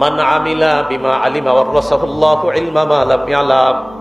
মান আমিলা বিমা আলিমা ইয়ালাম।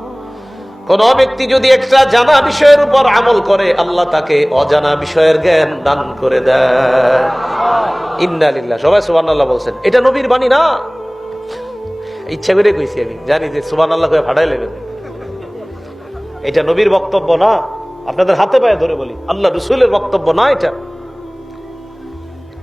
কোন ব্যক্তি যদি একটা জানা বিষয়ের উপর আমল করে, আল্লাহ তাকে অজানা বিষয়ের জ্ঞান দান করে দেয়। ইন্নালিল্লাহ সবাই সুবহানাল্লাহ বলছেন। এটা নবীর বাণী না। ইচ্ছা করে কইছি আমি। জানি যে সুবহানাল্লাহ কয়ে ফাটাই নেবেন এটা নবীর বক্তব্য না। আপনাদের হাতে পায়ে ধরে বলি। আল্লাহ রসুলের বক্তব্য না এটা।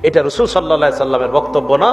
এটা রসুল সাল্লা সাল্লামের বক্তব্য না।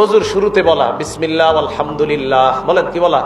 ওজুর শুরুতে বলা, বিসমিল্লাহ আলহামদুলিল্লাহ। বলেন, কি বলা?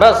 ব্যাস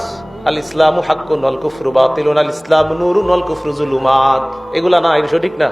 আল ইসলাম হাক্কুন আল কুফরু বাতিলুন আল ইসলাম নুরুন আল কুফরু জুলুমাত। এগুলা না এটা সঠিক না?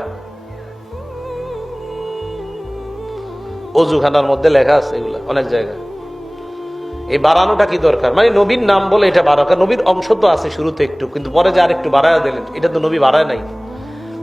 অজুখানার মধ্যে লেখা আছে এগুলা, অনেক জায়গায় এই বাড়ানোটা কি দরকার? মানে নবীর নাম বলে এটা বাড়া নবীর অংশ তো আছে শুরুতে একটু, কিন্তু পরে যে আর একটু বাড়ায় দিলেন, এটা তো নবী বাড়ায় নাই।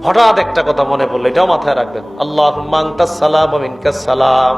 হঠাৎ একটা কথা মনে পড়ল, এটাও মাথায় রাখবেন। আল্লাহ সালাম সালাম।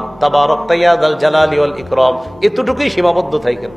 ইকরম। এতটুকুই সীমাবদ্ধ থাকেন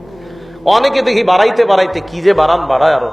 অনেকে দেখি বাড়াইতে বাড়াইতে কি যে বাড়ান বাড়ায় আরও।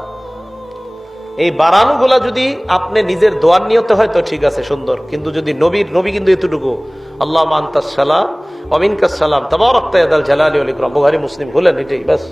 এই বাড়ানোগুলা যদি আপনি নিজের দোয়ার নিয়তে হয় তো ঠিক আছে, সুন্দর। কিন্তু যদি নবীর নবী কিন্তু এতটুকু আল্লাহ সালাম অমিনকাস সালাম তাবারকাল জালালি ইকরম। বুখারী, মুসলিম হলেন এটাই, ব্যাস।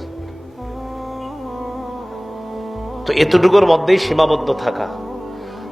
তো এতটুকুর মধ্যেই সীমাবদ্ধ থাকা।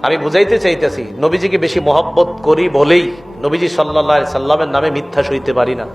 আমি বুঝাইতে চাইতেছি, নবীজিকে বেশি মহব্বত করি বলেই নবীজি সাল্লাহ সাল্লামের নামে মিথ্যা সইতে পারি না।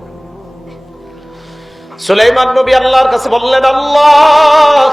সুলাইমান নবী আল্লাহর কাছে বললেন, আল্লাহ,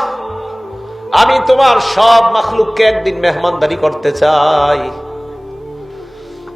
আমি তোমার সব মাখলুককে একদিন মেহমানদারি করতে চাই।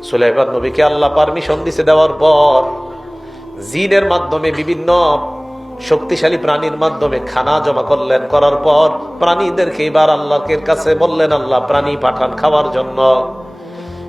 সুলাইমান নবীকে আল্লাহ পারমিশন দিছে দেওয়ার পর জিনের মাধ্যমে বিভিন্ন শক্তিশালী প্রাণীর মাধ্যমে খানা জমা করলেন, করার পর প্রাণীদেরকে এবার আল্লাহকে কাছে বললেন, আল্লাহ, প্রাণী পাঠান খাওয়ার জন্য।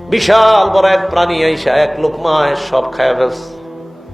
বিশাল বড় এক প্রাণী আইসা, এক লোক লোকমায় সব খায় ফেলছে।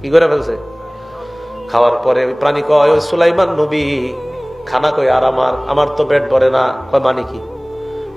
কি করে ফেলছে? খাওয়ার পরে ওই প্রাণী কয়, ওই সুলাইমান নবী, খানা কই, আর আমার আমার তো পেট ভরে না। কয় মানে কি?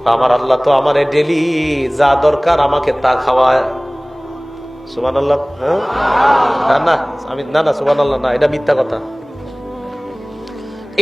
আমার আল্লাহ তো আমার ডেলি যা দরকার আমাকে তা খাওয়ায়। সুমান আল্লাহ হ্যাঁ? না আমি, না না সুমান আল্লাহ না, এটা মিথ্যা কথা।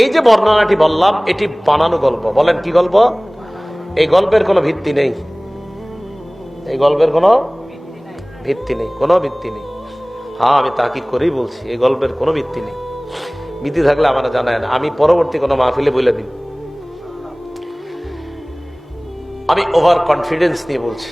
এই যে বর্ণনাটি বললাম, এটি বানানো গল্প। বলেন, কি গল্প? এই গল্পের কোনো ভিত্তি নেই। এই গল্পের কোনো ভিত্তি নেই, কোনো ভিত্তি নেই। হ্যাঁ আমি তাকিদ করেই বলছি, এই গল্পের কোনো ভিত্তি নেই। ভিত্তি থাকলে আমার জানায় না। আমি পরবর্তী কোনো মাহফিলে বলে দিন আমি ওভার কনফিডেন্স নিয়ে বলছি,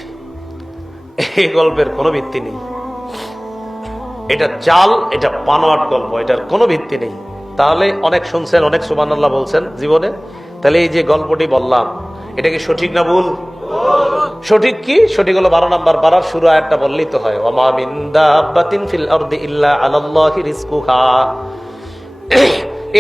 এই গল্পের কোনো ভিত্তি নেই। এটা চাল এটা পানোয়াট গল্প, এটার কোনো ভিত্তি নেই। তাহলে অনেক শুনছেন, অনেক সুমান আল্লাহ বলছেন জীবনে। তাহলে এই যে গল্পটি বললাম, এটা কি সঠিক না ভুল? সঠিক কি? সঠিক হলো বারো নম্বর পাড়ার শুরু আয়াতটা বললেই তো হয়।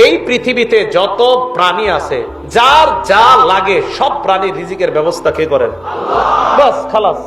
এই পৃথিবীতে যত প্রাণী আছে, যার যা লাগে সব প্রাণীর রিজিকের ব্যবস্থা কে করেন? বাস, খালাস।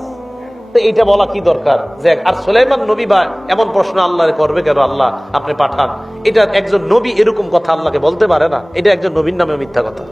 তো এইটা বলা কি দরকার? যে আর সুলাইমান নবী বা এমন প্রশ্ন আল্লাহ করবে কেন? আল্লাহ আপনি পাঠান। এটা একজন নবী এরকম কথা আল্লাহকে বলতে পারে না। এটা একজন নবীর নামে মিথ্যা কথা।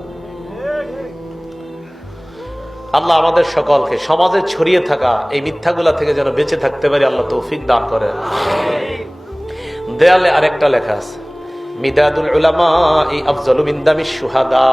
আল্লাহ আমাদের সকলকে সমাজে ছড়িয়ে থাকা এই মিথ্যাগুলা থেকে যেন বেঁচে থাকতে পারি, আল্লাহ তৌফিক দান করে দেয়ালে আরেকটা লেখা আছে, মিদাদুল উলামা এই আফজল মিন্দামি সুহাদা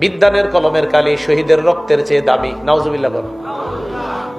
বিদ্যানের কলমের কালি শহীদের রক্তের চেয়ে দামি। নাউজুবিল্লাহ বল।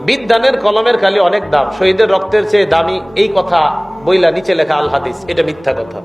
বিদ্যানের কলমের কালি অনেক দাম। শহীদের রক্তের চেয়ে দামি এই কথা বইলা নিচে লেখা আল হাদিস। এটা মিথ্যা কথা।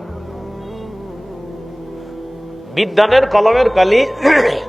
বিদ্যানের কলমের কালি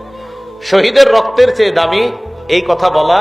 শহীদের রক্তের চেয়ে দামি এই কথা বলা,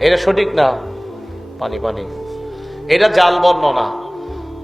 এটা সঠিক না? পানি পানি। এটা জাল বর্ণনা।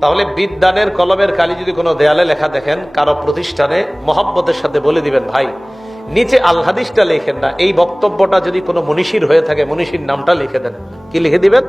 তাহলে বিদ্যানের কলমের কালি যদি কোনো দেয়ালে লেখা দেখেন, কারও প্রতিষ্ঠানে মহব্বতের সাথে বলে দিবেন, ভাই নিচে আলহাদিসটা লেখেন না। এই বক্তব্যটা যদি কোনো মনীষীর হয়ে থাকে, মনীষীর নামটা লিখে দেন। কি লিখে দিবেন?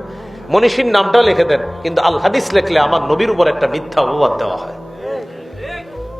মনীষীর নামটা লিখে দেন, কিন্তু আলহাদিস লেখলে আমার নবীর উপর একটা মিথ্যা অপবাদ দেওয়া হয়।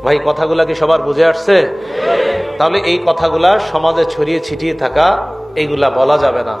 ভাই, কথাগুলা কি সবার বুঝে আসছে? তাহলে এই কথাগুলা সমাজে ছড়িয়ে ছিটিয়ে থাকা এইগুলা বলা যাবে না।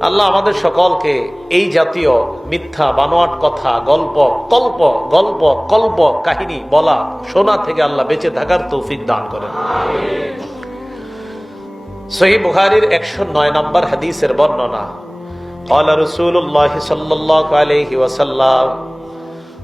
আল্লাহ আমাদের সকলকে এই জাতীয় মিথ্যা, বানোয়াট কথা, গল্প কল্প গল্প, কল্প কাহিনী বলা, শোনা থেকে আল্লাহ বেঁচে থাকার তৌফিক দান করেন। সহি বুখারির একশো নয় নম্বর হাদিসের বর্ণনা قال رسول الله صلى الله عليه وسلم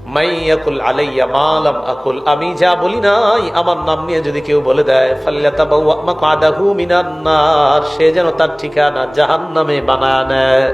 মাইয়াকুল আলাইয়া মালাম আকুল আমি যা বলি নাই আমার নাম নিয়ে যদি কেউ বলে দেয় ফাল্লাতাবাউয়া মাকআদাহু মিনান নার সে যেন তার ঠিকানা জাহান্নামে বানায় নেয়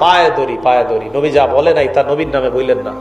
পায়ে দড়ি পায়ে দড়ি নবী যা বলে নাই তা নবীর নামে বললেন না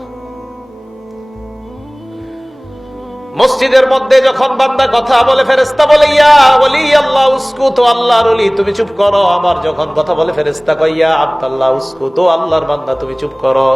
মসজিদের মধ্যে যখন বান্দা কথা বলে ফেরেস্তা বলে, ইয়া বলি আল্লাহ উস্কু তো আল্লাহর তুমি চুপ করো। আমার যখন কথা বলে ফেরেস্তা কইয়া আব্দাল্লাহ উস্কু তো আল্লাহর বান্দা, তুমি চুপ করো।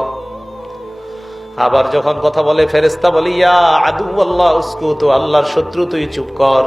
আবার যখন কথা বলে ফেরেস্তা বলি, ইয়া আদু, আল্লাহ উস্কু তো আল্লাহর শত্রু, তুই চুপ কর।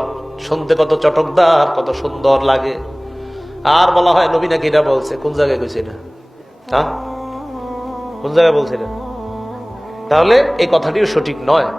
শুনতে কত চটকদার, কত সুন্দর লাগে। আর বলা হয়, নবী নাকি এটা বলছে? কোন জায়গায় কইছে না হ্যাঁ? কোন জায়গায় বলছে না তাহলে এই কথাটিও সঠিক নয়।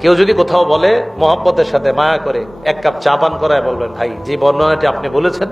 কেউ যদি কোথাও বলে মহব্বতের সাথে মায়া করে এক কাপ চা পান করায় বলবেন, ভাই, যে বর্ণনাটি আপনি বলেছেন,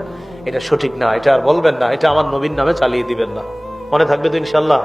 এটা সঠিক না, এটা আর বলবেন না, এটা আমার নবীন নামে চালিয়ে দিবেন না। মনে থাকবে তো ইনশাল্লাহ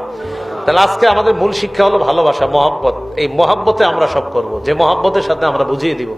তাহলে আজকে আমাদের মূল শিক্ষা হলো ভালোবাসা, মহব্বত। এই মহাব্বতে আমরা সব করব, যে মহাব্বতের সাথে আমরা বুঝিয়ে দিব।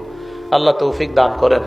আল্লাহ তৌফিক দান করেন।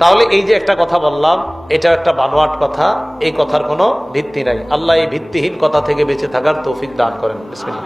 তাহলে এই যে একটা কথা বললাম, এটা একটা বানোয়াট কথা, এই কথার কোনো ভিত্তি নাই। আল্লাহ এই ভিত্তিহীন কথা থেকে বেঁচে থাকার তৌফিক দান করেন। বিসমিল্লাহ।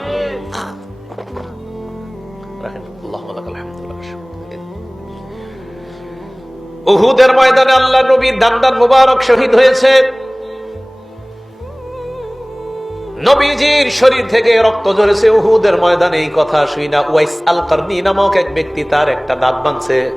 উহুদের ময়দানে আল্লাহ নবী দান্দান মুবারক শহীদ হয়েছে। নবীজির শরীর থেকে রক্ত ঝরেছে, উহুদের ময়দানে এই কথা শুই না। ওয়াইস আল কারনি নামক এক ব্যক্তি তার একটা দাঁত ভাঙছে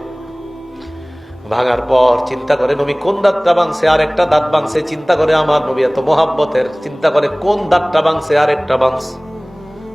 ভাঙার পর চিন্তা করে, নবী, কোন দাঁতটা ভাঙছে আর একটা দাঁত ভাঙছে চিন্তা করে, আমার নবী এত মোহাব্বতের। চিন্তা করে, কোন দাঁতটা ভাঙছে আর একটা ভাঙছে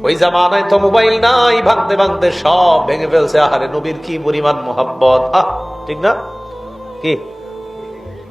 ওই জামানায় তো মোবাইল নাই, ভাঙতে ভাঙতে সব ভেঙে ফেলছে। আহারে, নবীর কি পরিমাণ মোহাব্বত। আহ, ঠিক না? কি?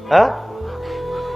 হ্যাঁ?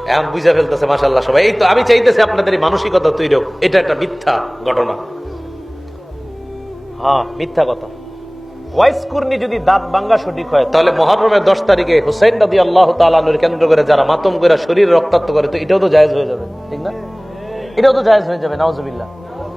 এখন বুঝা ফেলতেছে মাসাল্লাহ সবাই। এই তো আমি চাইতেছি আপনাদের এই মানসিকতা তৈরি হোক। এটা একটা মিথ্যা ঘটনা। হ্যাঁ মিথ্যা কথা। যদি দাঁত ভাঙ্গা সঠিক হয় তাহলে মহরমের দশ তারিখে হুসাইন নদী আল্লাহ তালুর কেন্দ্র করে যারা মাতম করে শরীর রক্তাক্ত করে তো এটাও তো জায়েজ হয়ে যাবে ঠিক না? এটাও তো জায়েজ হয়ে যাবে নাওজবিল্লা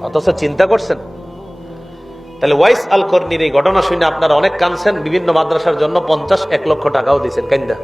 অথচ চিন্তা করছেন? তাহলে ওয়াইস আল কর্নির এই ঘটনা শুনে আপনারা অনেক কানছেন বিভিন্ন মাদ্রাসার জন্য পঞ্চাশ এক লক্ষ টাকাও দিয়েছেন, কেন্দা?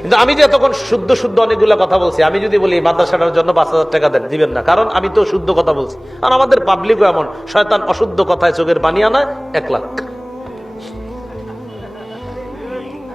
কিন্তু আমি যে তখন শুদ্ধ শুদ্ধ অনেকগুলো কথা বলছি, আমি যদি বলি মাদ্রাসাটার জন্য পাঁচ হাজার টাকা দেন, দিবেন না, কারণ আমি তো শুদ্ধ কথা বলছি। আর আমাদের পাবলিকও এমন, শয়তান অশুদ্ধ কথায় চোখের পানি আনায় এক লাখ।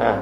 হ্যাঁ।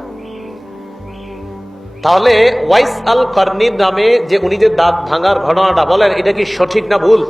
তাহলে ওয়াইস আল কর্নির নামে যে উনি যে দাঁত ভাঙার ঘটনাটা বলেন, এটা কি সঠিক না ভুল?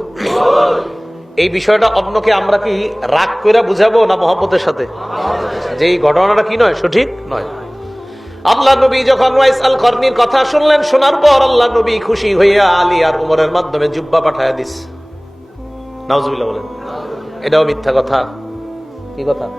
এই বিষয়টা অন্যকে আমরা কি রাগ করে বুঝাবো না মহব্বতের সাথে? যে এই ঘটনাটা কি নয়, সঠিক নয়। আল্লাহ নবী যখন ওয়াইস আল কর্নির কথা শুনলেন, শোনার পর আল্লাহ নবী খুশি হইয়া আলী আর উমরের মাধ্যমে জুব্বা পাঠায় দিস। নাউজুবিল্লাহ বলেন। এটাও মিথ্যা কথা। কি কথা?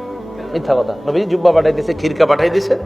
মিথ্যা কথা। নবী জুব্বা পাঠাই দিছে খিরকা পাঠাই দিছে,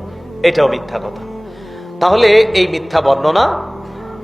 এটাও মিথ্যা কথা। তাহলে এই মিথ্যা বর্ণনা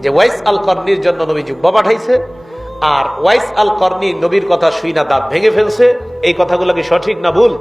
যে ওয়াইস আল কর্নির জন্য নবী জুব্বা পাঠাইছে আর ওয়াইস আল কর্নি নবীর কথা শুই না, দাঁত ভেঙে ফেলছে। এই কথাগুলো কি সঠিক না ভুল?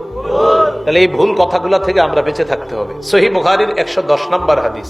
তাহলে এই ভুল কথাগুলো থেকে আমরা বেঁচে থাকতে হবে। সহি বুখারির একশো দশ নম্বর হাদিস।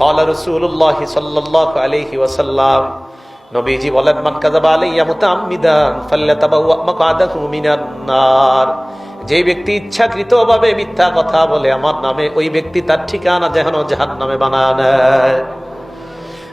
কলা রসুল্লাহ সাল্লাহ আলহি ওয়াসাল্লাম, নবীজি বলেন, মান কাযাবা আলাইয়া মুতাআম্মিদান ফাল্লাতাবাওয়া মাকআদাহু মিনান নার। যে ব্যক্তি ইচ্ছাকৃতভাবে মিথ্যা কথা বলে, আমার নামে ওই ব্যক্তি তার ঠিকানা যেন জাহান্নামে বানায়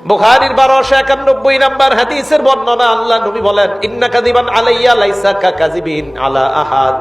বুখারীর বারোশো একানব্বই নাম্বার হাদিসের বর্ণনা আল্লাহ নবী বলেন, ইন্না কাদিবান আলাইয়া লাইসা কাজিবিন আলা আহাদ।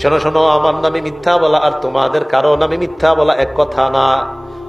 শোনো শোনো, আমার নামে মিথ্যা বলা আর তোমাদের কারও নামে মিথ্যা বলা এক কথা না।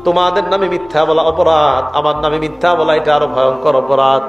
তোমাদের নামে মিথ্যা বলা অপরাধ, আমার নামে মিথ্যা বলা এটা আরও ভয়ঙ্কর অপরাধ।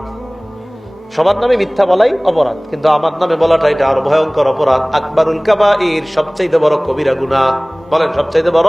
সবার নামে মিথ্যা বলাই অপরাধ, কিন্তু আমার নামে বলাটা এটা আরও ভয়ঙ্কর অপরাধ। আকবরুল কাবাইর সবচাইতে বড় কবিরা গুনাহ। বলেন, সবচাইতে বড়?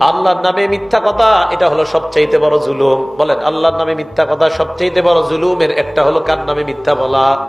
আল্লাহর নামে মিথ্যা কথা, এটা হলো সবচাইতে বড় জুলুম। বলেন, আল্লাহর নামে মিথ্যা কথা সবচাইতে বড় জুলুমের একটা হলো কার নামে মিথ্যা বলা?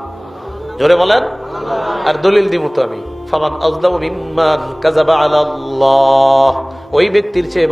জোরে বলেন। আর দলিল দিব তো আমি। ব্যক্তির চেয়ে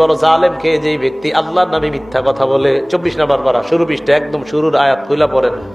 যেই ব্যক্তি আল্লাহর নামে মিথ্যা কথা বলে। চব্বিশ নাম্বার পারা, শুরু পৃষ্ঠা, একদম শুরুর আয়াত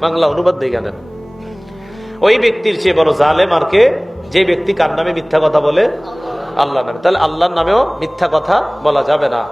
বাংলা অনুবাদ দিয়ে ওই ব্যক্তির চেয়ে বড় জালেম যে ব্যক্তি কার নামে মিথ্যা কথা বলে? নামে। তাহলে আল্লাহর নামেও মিথ্যা কথা বলা যাবে না।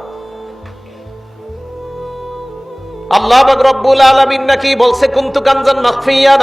আল্লাহ রব্বুল নাকি বলছে, কুনতু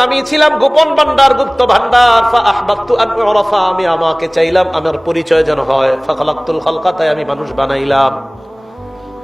আমি ছিলাম গোপন ভান্ডার, গুপ্ত ভান্ডার। ফা আমি আমাকে চাইলাম, আমার পরিচয় যেন হয়। আমি মানুষ বানাইলাম।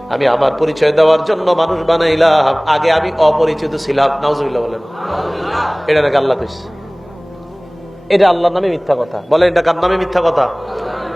আমি আমার পরিচয় দেওয়ার জন্য মানুষ বানাইলাম। আগে আমি অপরিচিত ছিলাম। নাউজুবিল্লাহ বলেন। এটা নাকি আল্লাহ কইছে? এটা আল্লাহর নামে মিথ্যা কথা। বলেন, এটা কার নামে মিথ্যা কথা?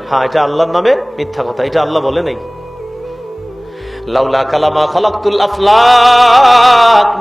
হ্যাঁ এটা আল্লাহর নামে মিথ্যা কথা, এটা আল্লাহ বলে নাই। কালামা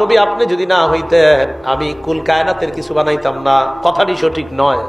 নবী, আপনি যদি না হইতেন, আমি কুল কায়নাতের কিছু বানাইতাম না, কথাটি সঠিক নয়।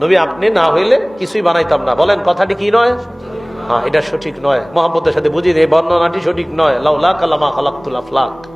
নবী, আপনি না হইলে কিছুই বানাইতাম না। বলেন, কথাটি কি নয়? হ্যাঁ এটা সঠিক নয়। মোহাম্মদের সাথে বুঝি এই বর্ণনাটি সঠিক নয়। লাউলা কালামা খালাকুল আফলাক।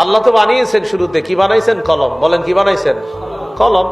আল্লাহ তো বানিয়েছেন শুরুতে। কি বানাইছেন? কলম। বলেন, কি বানাইছেন? কলম।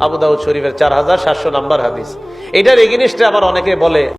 আবু শরীফের চার হাজার সাতশো নাম্বার হাদিস। এটার এগেনিস্টে আবার অনেকে বলে